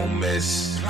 won't miss.